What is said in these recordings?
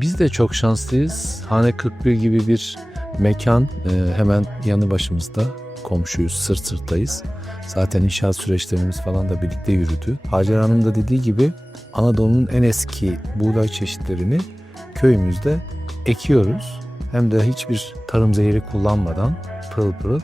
Biz de çok şanslıyız. Hane 41 gibi bir mekan e, hemen yanı başımızda. Komşuyuz, sırt sırtayız. Zaten inşaat süreçlerimiz falan da birlikte yürüdü. Hacer Hanım da dediği gibi Anadolu'nun en eski buğday çeşitlerini köyümüzde ekiyoruz. Hem de hiçbir tarım zehri kullanmadan pırıl pırıl.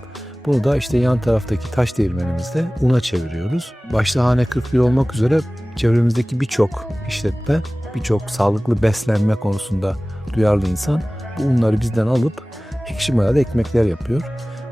Bunu da işte yan taraftaki taş değirmenimizde una çeviriyoruz. Başta hane 41 olmak üzere çevremizdeki birçok işletme, birçok sağlıklı beslenme konusunda duyarlı insan bu unları bizden alıp ekşi mayalı ekmekler yapıyor.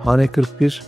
Hane 41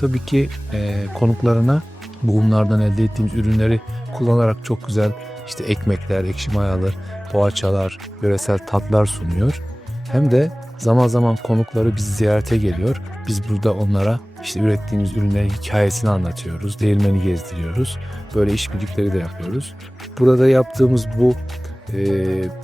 tabii ki e, konuklarına bu unlardan elde ettiğimiz ürünleri kullanarak çok güzel işte ekmekler, ekşi mayalı, poğaçalar, yöresel tatlar sunuyor. Hem de zaman zaman konukları bizi ziyarete geliyor. Biz burada onlara işte ürettiğimiz ürünlerin hikayesini anlatıyoruz. Değirmeni gezdiriyoruz. Böyle işbirlikleri de yapıyoruz. Burada yaptığımız bu e,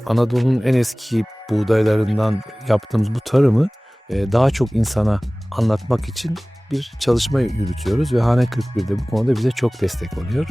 Anadolu'nun en eski buğdaylarından yaptığımız bu tarımı e, daha çok insana anlatmak için bir çalışma yürütüyoruz ve Hane 41'de bu konuda bize çok destek oluyor.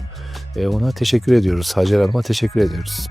E, ona teşekkür ediyoruz. Hacer Hanım'a teşekkür ediyoruz.